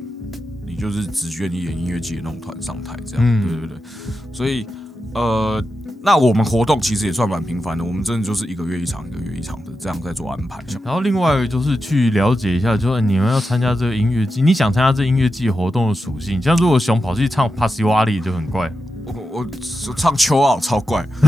就是只愿意演音乐季的那种团上台这样。嗯对对对，所以呃，那我们活动其实也算蛮频繁的，我们真的就是一个月一场，一个月一场的这样在做安排。然后另外就是去了解一下，就是你们要参加这个音乐季，你想参加这音乐季活动的属性。像如果熊跑去唱帕西瓦里就很怪，我我我唱秋奥超怪，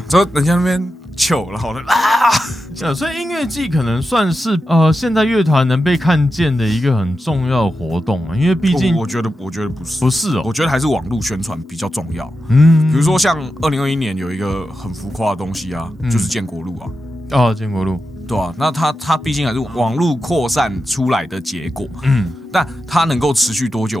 之后人家那边糗，了，好了啊，所以音乐季可能算是呃现在乐团能被看见的一个很重要的活动啊，因为毕竟我我觉得我觉得不是，不是哦，我觉得还是网络宣传比较重要。嗯，比如说像二零二一年有一个很浮夸的东西啊，就是建国路啊，哦，建国路，对啊，那它它毕竟还是网络扩散出来的结果，嗯但它能够持续多久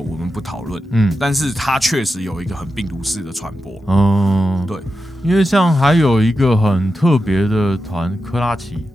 我们不讨论，嗯但是它确实有一个很病毒式的传播。嗯，对，因为像还有一个很特别的团，克拉奇，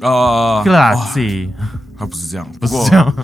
呃，克拉奇他不是这样，不是这样，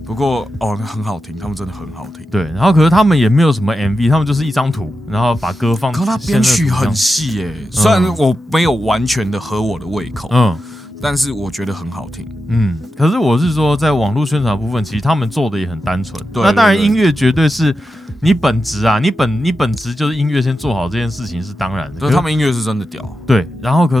不过哦，很好听，他们真的很好听。对，然后可是他们也没有什么 MV，他们就是一张图，然后把歌放，可他编曲很细耶、虽然我没有完全的合我的胃口，嗯但是我觉得很好听。嗯，可是我是说，在网络宣传部分，其实他们做的也很单纯。对那当然，音乐绝对是你本职啊，你本你本职就是音乐，先做好这件事情是当然的。对，可他们音乐是真的屌。对，然后可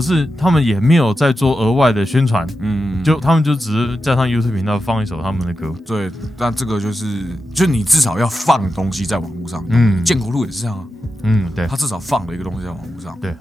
是他们也没有在做额外的宣传，嗯，就他们就只是在上 YouTube 频道放一首他们的歌。对，但这个就是，就你至少要放东西在网络上。嗯建国路也是这样啊，嗯，对他至少放了一个东西在网络上。对，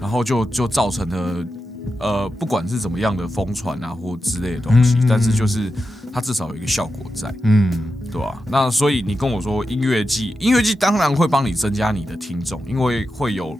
然后就就造成了。呃，不管是怎么样的疯传啊，或之类的东西，嗯但是就是它至少有一个效果在，嗯对吧、那所以你跟我说音乐季，音乐季当然会帮你增加你的听众，因为会有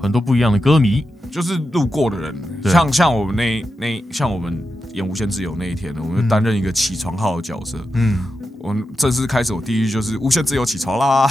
很多不一样的歌迷。就是路过的人，像像我们那那像我们演无限自由那一天，我们就担任一个起床号的角色。嗯我们正式开始，我第一句就是无限自由起床啦。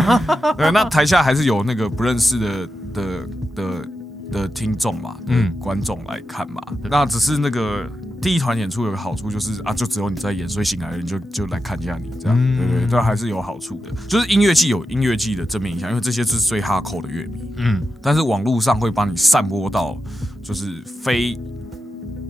对，那台下还是有那个不认识的的的的听众嘛，嗯。嗯，观众来看嘛。那只是那个第一团演出有个好处就是啊，就只有你在演，所以醒来的人就就来看一下你这样，嗯。对对对，这还是有好处的。就是音乐季有音乐季的正面影响，因为这些是最哈扣的乐迷，嗯。但是网络上会帮你散播到就是非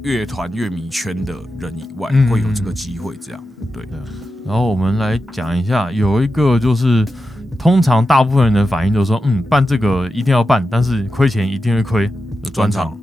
乐团乐迷圈的人以外，嗯会有这个机会这样。对，然后我们来讲一下，有一个就是，通常大部分人的反应都说，嗯，办这个一定要办，但是亏钱一定会亏。专场，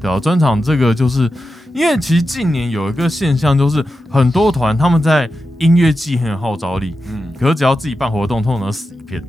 对啊，专场这个就是因为其实近年有一个现象，就是很多团他们在音乐季很有号召力，嗯，可是只要自己办活动，通常都死一片。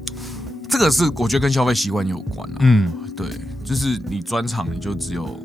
这个是我觉得跟消费习惯有关啊。嗯对，就是你专场你就只有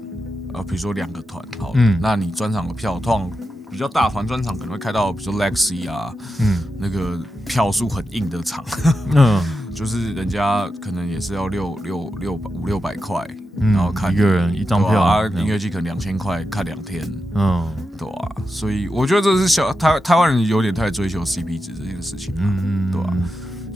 呃，比如说两个团，好，嗯那你专场的票通常比较大团专场可能会开到，比如说 Lexi 啊，嗯。那个票数很硬的场，嗯。就是人家可能也是要六六六百五六百块，嗯，然后看一个人一张票，啊，音乐季可能两千块看两天，嗯。对啊，所以我觉得这是小台台湾人有点太追求 CP 值这件事情，嗯嗯，对啊。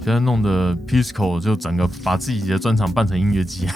现在弄的 Pisco 就整个把自己的专场办成音乐季，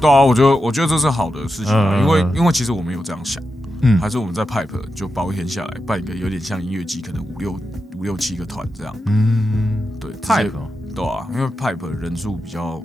对啊，我觉得我觉得这是好的事情啊，嗯。因为因为其实我们有这样想。嗯。还是我们在 Pipe 就包一天下来办一个有点像音乐季，可能五六五六七个团这样，嗯。对，Pipe，哦？对啊，因为 Pipe 人数比较，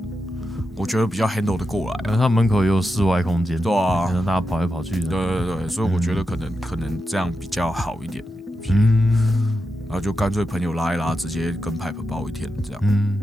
我觉得比较 handle 的过来啊，然后他门口也有室外空间，对啊。让大家跑来跑去的，对对对，所以我觉得可能可能这样比较好一点，嗯。然后就干脆朋友拉一拉，直接跟 Pipe 包一天这样，嗯，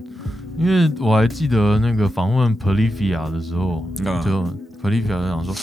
因为我还记得那个访问 Polifia 的时候，嗯。就 Polifia 就讲说，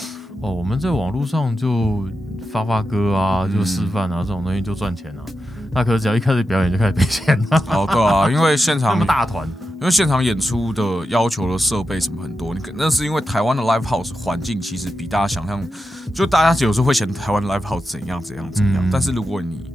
哦，我们在网络上就发发歌啊，就示范啊，这种东西就赚钱啊。那可是只要一开始表演就开始赔钱了，哦对啊，因为现那场么大团，因为现场演出的要求的设备什么很多，你可那是因为台湾的 live house 环境其实比大家想象，就大家有时候会嫌台湾 live house 怎样怎样怎样，嗯。但是如果你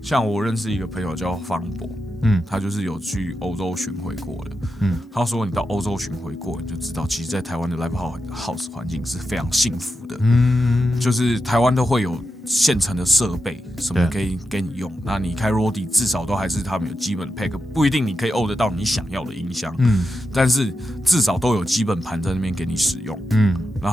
像我认识一个朋友叫方博，嗯他就是有去欧洲巡回过的，嗯，他说你到欧洲巡回过，你就知道，其实，在台湾的 live house 环境是非常幸福的，嗯，就是台湾都会有现成的设备，什么可以给你用。那你开 Rody 至少都还是他们有基本 pack，不一定你可以 o 得到你想要的音箱，嗯但是至少都有基本盘在那边给你使用。嗯然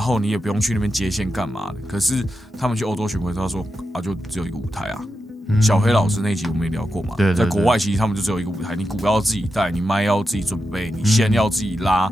后你也不用去那边接线干嘛的。可是他们去欧洲巡回，他说啊，就只有一个舞台啊。嗯。小黑老师那一集我们也聊过嘛，对对对。在国外其实他们就只有一个舞台，你鼓要自己带，你麦要自己准备，你线要自己拉，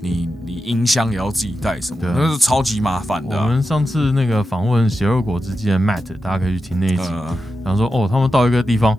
你你音箱也要自己带，什么对。啊那是超级麻烦的啊、我们上次那个访问邪恶果汁机的 Matt，大家可以去听那一集。呃，然后说哦，他们到一个地方，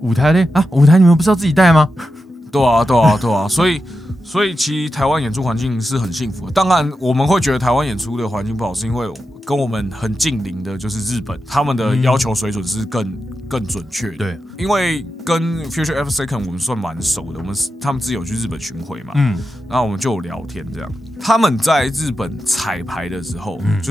舞台嘞啊，舞台你们不是要自己带吗？对啊，对啊，对啊，所以所以其实台湾演出环境是很幸福的。当然，我们会觉得台湾演出的环境不好，是因为跟我们很近邻的就是日本，他们的要求水准是更更准确的。对，因为跟 Future F Second 我们算蛮熟的，我们是他们自己有去日本巡回嘛，嗯然后我们就有聊天这样。他们在日本彩排的时候，就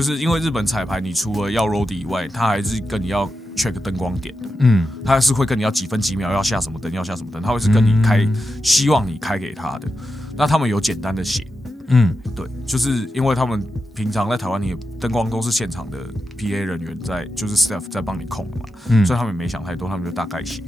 是因为日本彩排，你除了要 road 以外，他还是跟你要 check 灯光点的。嗯他还是会跟你要几分几秒要下什么灯，要下什么灯，他会是跟你开，希望你开给他的。那他们有简单的写，嗯对，就是因为他们平常在台湾，你灯光都是现场的 PA 人员在，就是 staff 在帮你控的嘛，嗯所以他们也没想太多，他们就大概写。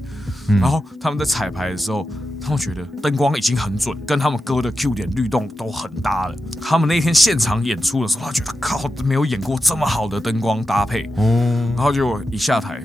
然后他们在彩排的时候，他们觉得灯光已经很准，跟他们歌的 Q 点律动都很搭了。他们那天现场演出的时候，他觉得靠，没有演过这么好的灯光搭配。哦然后就一下台，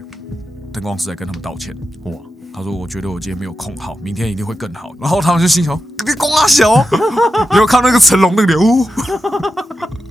灯光师在跟他们道歉。哇，他说：“我觉得我今天没有控好，明天一定会更好。”然后他们就心想：“你光啊小，你有看那个成龙那个脸？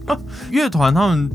哦，乐团他们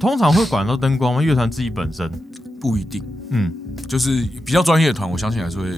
通常会管到灯光吗？乐团自己本身，不一定，嗯，就是比较专业的团，我相信还是会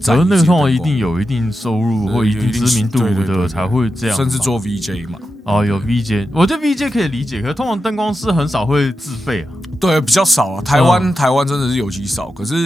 在意可是那个这灯光通常一定有一定收入或一定定知名度对对对对的才会这样，甚至做 VJ 嘛。哦有 VJ，我觉得 VJ 可以理解，可是通常灯光师很少会自费啊。对，比较少啊。台湾、嗯台湾真的是尤其少，可是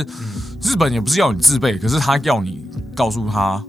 日本也不是要你自备，可是他要你告诉他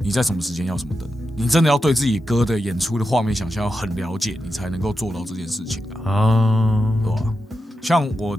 你在什么时间要什么灯。你真的要对自己歌的演出的画面想象要很了解，你才能够做到这件事情啊。啊，对吧？像我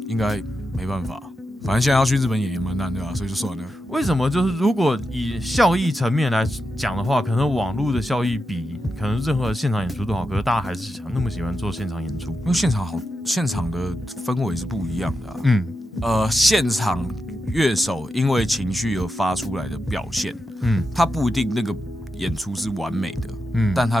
应该没办法，反正现在要去日本演也蛮难的啊，所以就算了。为什么？就是如果以效益层面来讲的话，可能网络的效益比可能任何现场演出都好，可是大家还是想那么喜欢做现场演出。因为现场好，现场的氛围是不一样的、啊。嗯呃，现场乐手因为情绪而发出来的表现，嗯他不一定那个演出是完美的，嗯，但他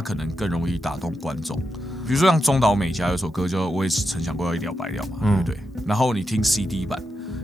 可能更容易打动观众。比如说像中岛美嘉有首歌叫《我也是曾想过要一了百了》嘛，嗯对不对？然后你听 CD 版，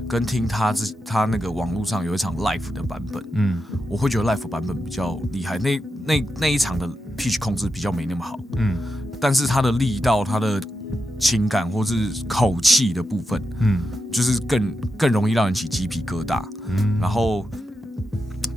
跟听他之他那个网络上有一场 live 的版本，嗯。我会觉得 live 版本比较厉害，那那那一场的 pitch 控制比较没那么好，嗯。但是他的力道、他的情感或是口气的部分，嗯。就是更更容易让人起鸡皮疙瘩。嗯。然后，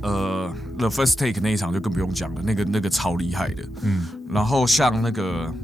呃，The First Take 那一场就更不用讲了，那个那个超厉害的。嗯。然后像那个、呃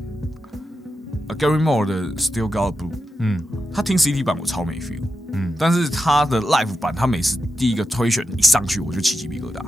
Gary Moore 的 Still Got Blue，嗯他听 CD 版我超没 feel，嗯但是他的 Live 版，他每次第一个推选一上去我就起鸡皮疙瘩。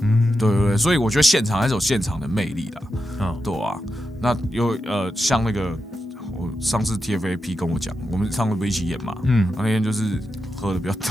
嗯，对对对，所以我觉得现场还是有现场的魅力的，嗯对啊。那有呃，像那个我上次 TFAP 跟我讲，我们上次不是一起演嘛，嗯那天就是喝的比较多，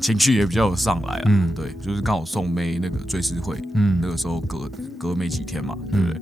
情绪也比较有上来啊。嗯对，就是刚好送妹那个追思会，嗯那个时候隔隔没几天嘛，对不对？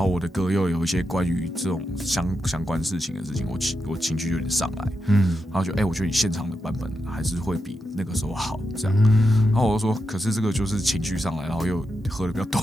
然后我的歌又有一些关于这种相相关事情的事情，我情我情绪有点上来，嗯。然后就哎、我觉得你现场的版本还是会比那个时候好，这样。嗯，然后我就说，可是这个就是情绪上来，然后又喝的比较多，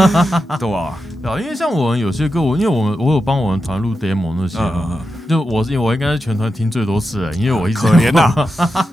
对吧？对啊，因为像我们有些歌，我因为我们我有帮我们团录 demo 那些嗯嘛，嗯就我是我应该是全团听最多次的，因为我一直可怜呐，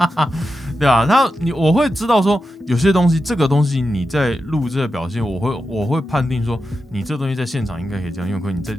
对啊，然后你我会知道说有些东西，这个东西你在录这个表现，我会我会判定说你这东西在现场应该可以这样用，可你在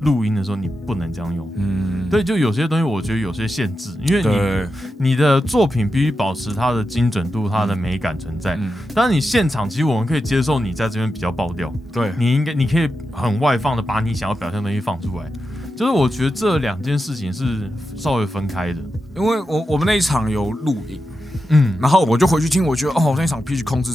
录音的时候你不能这样用。嗯，对，就有些东西我觉得有些限制，因为，你你的作品必须保持它的精准度、它的美感存在。嗯，当然，你现场其实我们可以接受你在这边比较爆掉，对，你应该你可以很外放的把你想要表现的东西放出来。就是我觉得这两件事情是稍微分开的。因为我我们那一场有录影，嗯然后我就回去听，我觉得哦，那一场 pitch 控制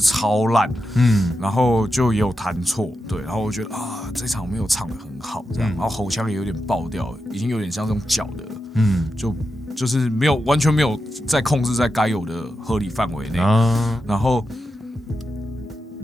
超烂，嗯然后就也有弹错，对，然后我觉得啊，这场没有唱的很好，这样，嗯然后喉腔也有点爆掉，已经有点像这种搅的了，嗯就就是没有完全没有在控制在该有的合理范围内，啊然后。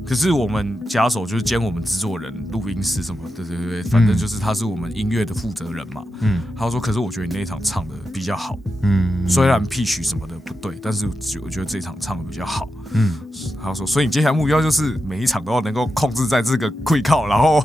可是我们假手就是兼我们制作人、录音师什么，对对对，反正就是他是我们音乐的负责人嘛。嗯他说：“可是我觉得你那一场唱的比较好，嗯，虽然 P 曲什么的不对，但是我觉得这一场唱的比较好。嗯。”他说：“所以你接下来目标就是每一场都要能够控制在这个 quick call，然后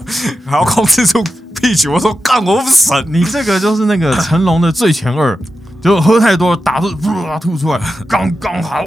还要控制住 P 曲。”我说：“干，我不省。你这个就是那个成龙的《最前二》，就喝太多打出噗吐出来，刚刚好，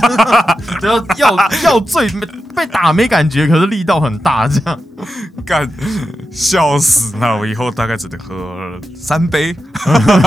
只要药药醉没被打没感觉，可是力道很大，这样。干笑死！那我以后大概只能喝三杯，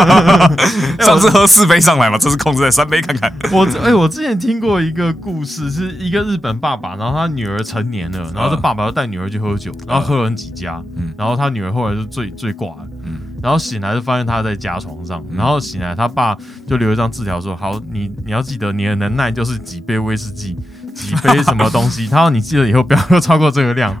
上次喝四杯上来嘛，这次控制在三杯看看。我哎、我之前听过一个故事，是一个日本爸爸，然后他女儿成年了，然后这爸爸要带女儿去喝酒，然后喝了很几家，嗯。然后他女儿后来就醉醉挂了，嗯然后醒来就发现他在家床上，然后醒来他爸就留一张字条说：“好，你你要记得你的能耐就是几杯威士忌，几杯什么东西，他说你记得以后不要喝超过这个量，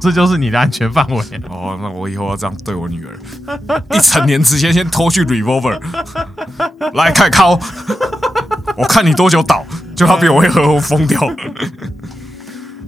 这就是你的安全范围。哦，那我以后要这样对我女儿，一成年之前先偷去 revolver，来看靠，我看你多久倒，就他比我会喝，我疯掉。”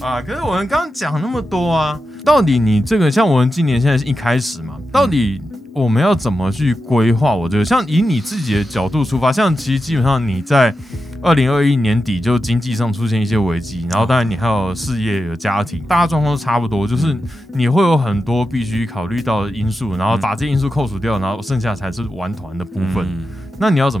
啊，可是我们刚刚讲那么多啊，到底你这个像我们今年现在是一开始嘛，到底我们要怎么去规划？我觉得像以你自己的角度出发，像其实基本上你在二零二一年底就经济上出现一些危机，然后当然你还有事业有家庭，大家状况都差不多，就是你会有很多必须考虑到的因素，然后把这些因素扣除掉，然后剩下才是玩团的部分。嗯那你要怎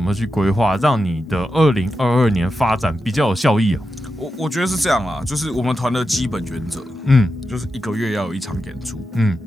么去规划，让你的二零二二年发展比较有效益啊？我我觉得是这样啦，就是我们团的基本原则，嗯就是一个月要有一场演出，嗯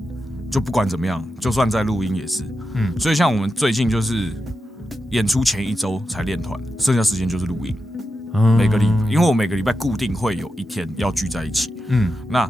就不管怎么样，就算在录音也是。嗯所以像我们最近就是演出前一周才练团，剩下时间就是录音。嗯每个礼，因为我每个礼拜固定会有一天要聚在一起，嗯那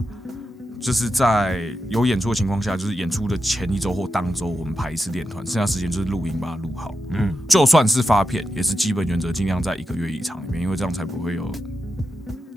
就是在有演出的情况下，就是演出的前一周或当周，我们排一次练团，剩下时间就是录音把它录好。嗯就算是发片，也是基本原则，尽量在一个月一场里面，因为这样才不会有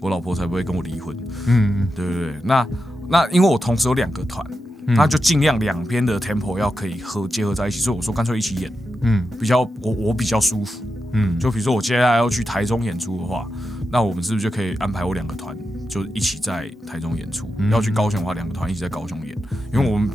我老婆才不会跟我离婚。嗯对对对，那那因为我同时有两个团，嗯那就尽量两边的 tempo 要可以合结合在一起，所以我说干脆一起演，嗯比较我我比较舒服。嗯，就比如说我接下来要去台中演出的话，那我们是不是就可以安排我两个团就一起在台中演出？嗯要去高雄的话，两个团一起在高雄演，因为我们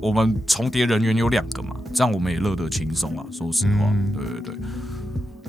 我们重叠人员有两个嘛，这样我们也乐得轻松啊。说实话，嗯对对对，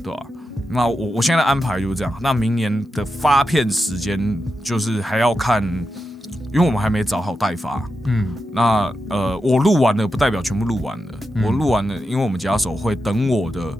对吧、那我我现在的安排就是这样。那明年的发片时间就是还要看，因为我们还没找好代发。嗯那呃，我录完了不代表全部录完了，嗯我录完了，因为我们吉他手会等我的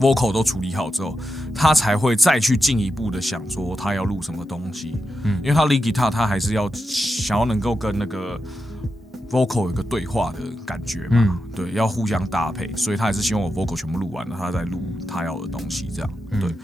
vocal 都处理好之后，他才会再去进一步的想说他要录什么东西。嗯因为他 lead guitar 他还是要想要能够跟那个 vocal 有一个对话的感觉嘛，嗯。对，要互相搭配，所以他也是希望我 vocal 全部录完了，他再录他要的东西，这样、嗯。对。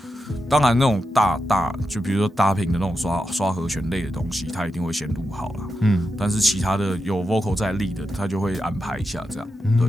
当然，那种大大就比如说大屏的那种刷刷和弦类的东西，他一定会先录好了。嗯。但是其他的有 vocal 在立的，他就会安排一下这样。嗯。对。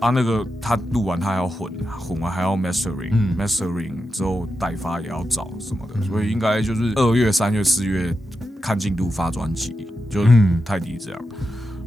啊，那个他录完他还要混，混完还要 mastering，mastering、嗯。之后代发也要找什么的，所以应该就是二月、三月、四月看进度发专辑，就嗯。泰迪这样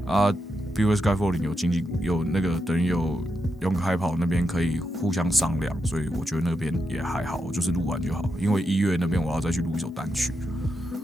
啊。B V Skyfalling 有经济有那个等于有用开跑那边可以互相商量，所以我觉得那边也还好，我就是录完就好。因为一月那边我要再去录一首单曲。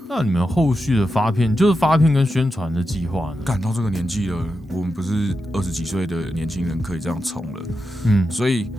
那你们后续的发片，就是发片跟宣传的计划呢？干到这个年纪了，我们不是二十几岁的年轻人可以这样冲了，嗯，所以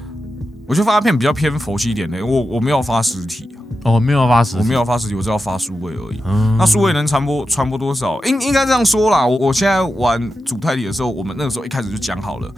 我觉得发片比较偏佛系一点的。我我没有发实体，哦，没有发实体，我没有发实体，我只要发数位而已。嗯，那数位能传播传播多少？应应该这样说啦。我我现在玩主泰迪的时候，我们那个时候一开始就讲好了，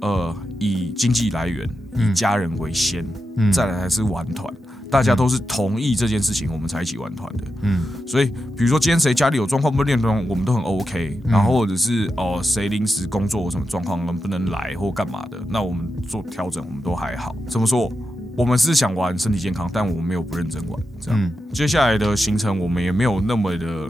呃，以经济来源，以嗯家人为先，嗯再来才是玩团。大家都是同意这件事情，我们才一起玩团的。嗯所以，比如说今天谁家里有状况不练团，我们都很 OK。然后或者是哦谁临时工作有什么状况能不能来或干嘛的，那我们做调整，我们都还好。怎么说？我们是想玩身体健康，但我们没有不认真玩。这样，嗯接下来的行程我们也没有那么的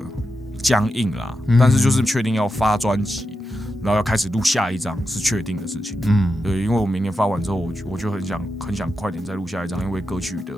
僵硬啦，嗯但是就是确定要发专辑，然后要开始录下一张是确定的事情。嗯。对，因为我明年发完之后，我就我就很想很想快点再录下一张，因为歌曲的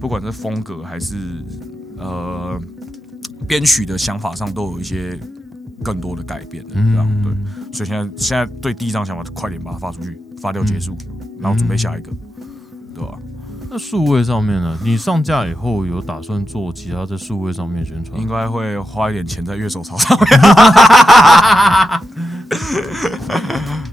不管是风格还是呃编曲的想法上都有一些更多的改变的，这样、对，所以现在现在对第一张想法，快点把它发出去，发掉结束，然后准备下一个，对吧？那数位上面呢？你上架以后有打算做其他在数位上面宣传应？该会花一点钱在乐手潮上面。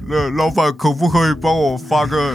那老板可不可以帮我发个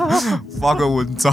发个文章？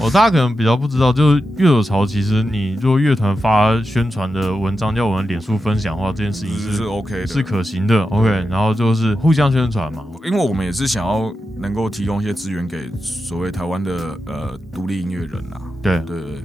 哦，大家可能比较不知道，就是乐手潮，其实你如果乐团发宣传的文章叫我们脸书分享的话，这件事情是是是 OK 的，是可行的。OK，然后就是互相宣传嘛。因为我们也是想要能够提供一些资源给所谓台湾的呃独立音乐人啊。对对对，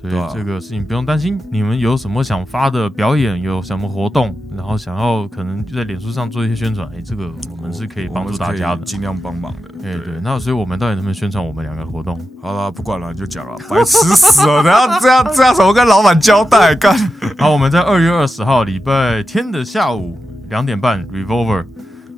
所以这个事情不用担心。你们有什么想发的表演，有什么活动，然后想要可能就在脸书上做一些宣传，哎，这个我们是可以帮助大家的。尽量帮忙的。哎，对，那所以我们到底能不能宣传我们两个活动？好了，不管了，就讲了，白痴死了！等下这样这样怎么跟老板交代？干，好，我们在二月二十号礼拜天的下午两点半，Revolver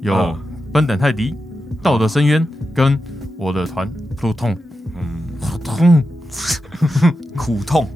有嗯奔等泰迪、道德深渊跟我的团 Pluton 嗯，Pluton 苦痛。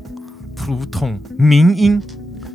Pluton 民音，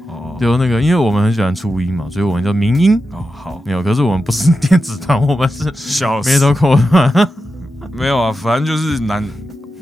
哦。就那个，因为我们很喜欢初音嘛，所以我们叫民音。哦，好，没有，可是我们不是电子团，我们是笑死。metalcore。没有啊，反正就是男，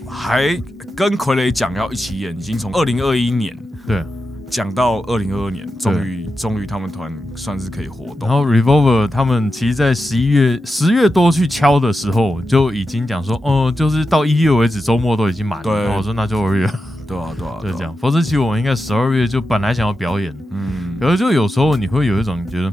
还跟傀儡讲要一起演，已经从二零二一年对，讲到二零二二年，终于终于他们团算是可以活动。然后 Revolver 他们其实，在十一月十月多去敲的时候，就已经讲说，哦，就是到一月为止，周末都已经满了。对然我说那就二月，对啊，对啊，就这。样。否则其实我们应该十二月就本来想要表演，嗯，可是就有时候你会有一种觉得，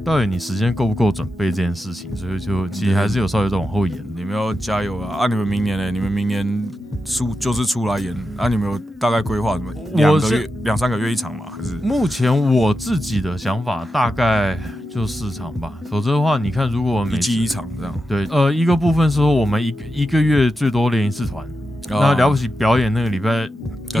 到底你时间够不够准备这件事情，所以就其实还是有稍微在往后延。你们要加油啊！啊，你们明年呢？你们明年出就是出来演啊？你们有大概规划什么？两个是月、两三个月一场嘛？还是目前我自己的想法大概就四场吧，否则的话，你看如果每一季一场这样？对，呃，一个部分是说我们一个一个月最多练一次团，那了不起表演那个礼拜要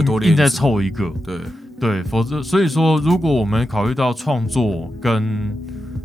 多练硬再凑一个，对，对，否则所以说，如果我们考虑到创作跟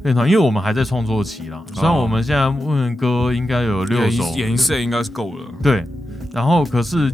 练团，因为我们还在创作期啦，虽然我们现在目前歌应该有六首，演一演一次应该是够了。对，然后可是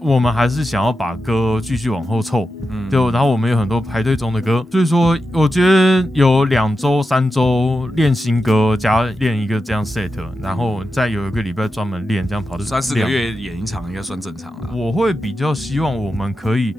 我们还是想要把歌继续往后凑，嗯，就然后我们有很多排队中的歌，所以说我觉得有两周、三周练新歌，加练一个这样 set，然后再有一个礼拜专门练，这样跑三四个。月演一场应该算正常了。我会比较希望我们可以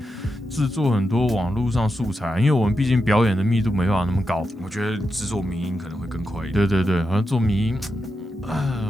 制作很多网络上素材，因为我们毕竟表演的密度没办法那么高。我觉得制作民音可能会更快一点。对对对，好像做迷音，呃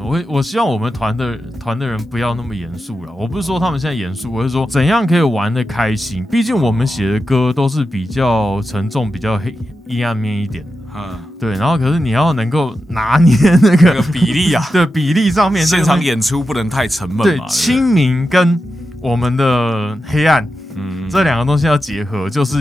我我希望我们团的团的人不要那么严肃了。我不是说他们现在严肃，我是说怎样可以玩的开心。毕竟我们写的歌都是比较沉重、比较黑阴暗面一点的，嗯，对。然后可是你要能够拿捏那个那个比例啊，对比例上面，现场这个东西演出不能太沉闷嘛。对清明跟我们的黑暗嗯，这两个东西要结合，就是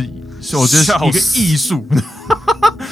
我觉得是一个艺术。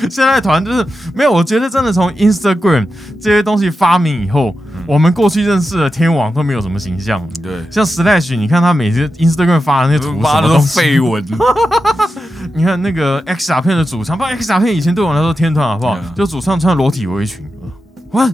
现在团就是没有，我觉得真的从 Instagram 这些东西发明以后，我们过去认识的天王都没有什么形象。对，像 Slash，你看他每次 Instagram 发的那些图，发的都什么东西？废文。你看那个 X 打片的主唱，不 X 打片以前对我来说天团好不好？啊就主唱穿裸体围裙，what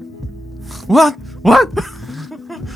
what what，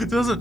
就是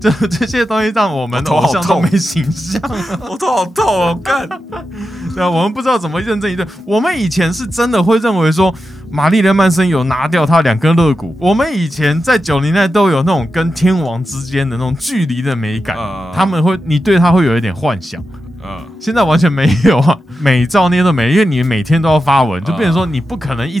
这这些东西让我们好偶像都痛没形象。我头好痛哦，干。对啊，我们不知道怎么认证一对。我们以前是真的会认为说，玛丽莲曼森有拿掉他两根肋骨。我们以前在九零代都有那种跟天王之间的那种距离的美感，嗯他们会，你对他会有一点幻想。嗯，现在完全没有啊，美照那些都没，因为你每天都要发文，就变成说你不可能一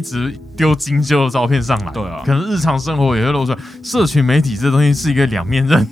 直丢精修的照片上来。对啊可能日常生活也会露出来。社群媒体这东西是一个两面刃，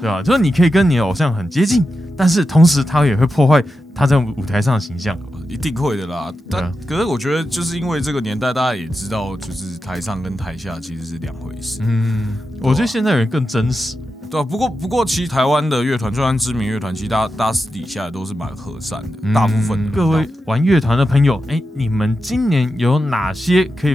对啊？就是你可以跟你的偶像很接近，但是同时他也会破坏他在舞台上的形象。一定会的啦。但啊可是我觉得，就是因为这个年代，大家也知道，就是台上跟台下其实是两回事。嗯，我觉得现在人更真实。对啊，不过不过，其实台湾的乐团，就算知名乐团，其实大家大家私底下都是蛮和善的，嗯大部分的各位玩乐团的朋友，哎，你们今年有哪些可以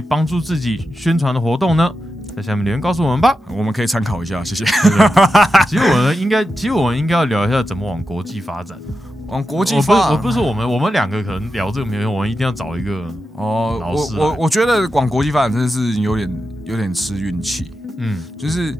帮助自己宣传的活动呢？在下面留言告诉我们吧。我们可以参考一下，谢谢。其实我们应该，其实我们应该要聊一下怎么往国际发展。往国际发，我不是我们，我们两个可能聊这个没有用，我们一定要找一个，哦，老师我我我觉得往国际发展真的是有点有点吃运气，嗯就是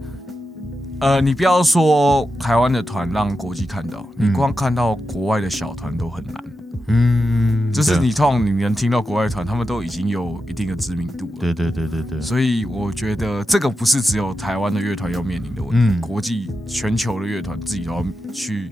呃，你不要说台湾的团让国际看到，你嗯光看到国外的小团都很难。嗯，就是你通常你能听到国外团，他们都已经有一定的知名度了。对对对对对，所以我觉得这个不是只有台湾的乐团要面临的问题，嗯国际全球的乐团自己都要去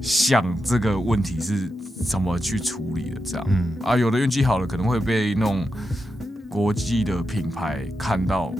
想这个问题是怎么去处理的。这样、嗯啊，有的运气好了，可能会被那种国际的品牌看到。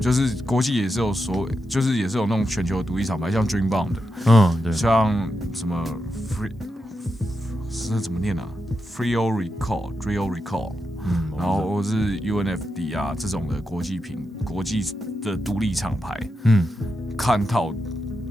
就是国际也是有所，就是也是有那种全球的独立厂牌，像 Dreambound，嗯对，像什么 Free 是怎么念啊？F r e o Recall f r e o Recall，嗯，然后或是 UNFD 啊这种的国际品国际的独立厂牌，嗯，看到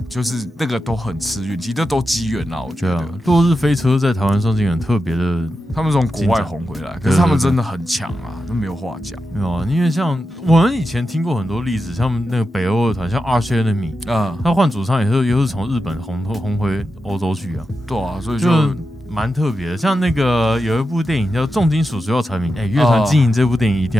就是那个都很吃运气，这都机缘啊，我觉得。啊。，落日飞车在台湾上是一个很特别的，他们从国外红回来，可是他们真的很强啊，都没有话讲。没有啊，因为像我们以前听过很多例子，像那个北欧的团，像 Arch Enemy，嗯，他换主唱也是又是从日本红红回欧洲去啊，对啊，所以就就蛮特别的。像那个有一部电影叫《重金属所有产品》，哎，乐团经营这部电影一定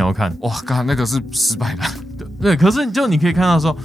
要看。哇，刚才那个是失败的，对，可是就你可以看到说，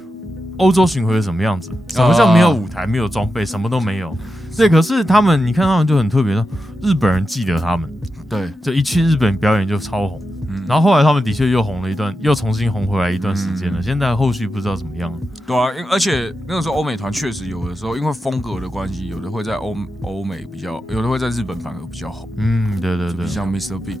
欧洲巡回是什么样子？什么叫没有舞台、没有装备、什么都没有？对，可是他们，你看他们就很特别的，日本人记得他们，对，就一去日本表演就超红。嗯，然后后来他们的确又红了一段，又重新红回来一段时间了。嗯现在后续不知道怎么样了。对啊，因而且那个时候欧美团确实有的时候因为风格的关系，有的会在欧欧美比较，有的会在日本反而比较红，嗯，对对对，像 Mr. Big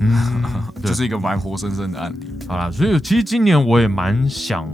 嗯，对就是一个蛮活生生的案例。好啦，所以其实今年我也蛮想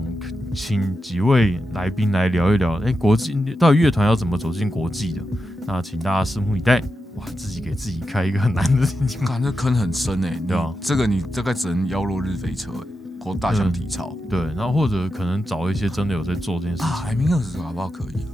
请几位来宾来聊一聊，哎，国际到底乐团要怎么走进国际的？那请大家拭目以待。哇，自己给自己开一个很难的事情。看这坑很深哎、对啊你这个你大概只能妖落日飞车哎、或大象体操对，然后或者可能找一些真的有在做这件事啊，情。海明二十搞不好可以啊，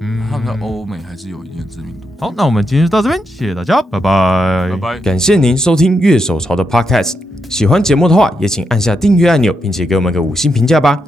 嗯他们在欧美还是有一定的知名度。好，那我们今天就到这边，谢谢大家，拜拜，拜拜。感谢您收听乐手潮的 Podcast。喜欢节目的话，也请按下订阅按钮，并且给我们个五星评价吧。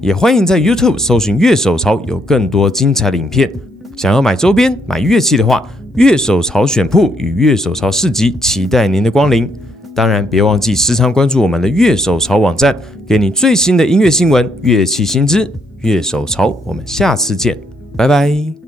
也欢迎在 YouTube 搜寻乐手潮，有更多精彩的影片。想要买周边、买乐器的话，乐手潮选铺与乐手潮市集期待您的光临。当然，别忘记时常关注我们的乐手潮网站，给你最新的音乐新闻、乐器新知。乐手潮，我们下次见，拜拜。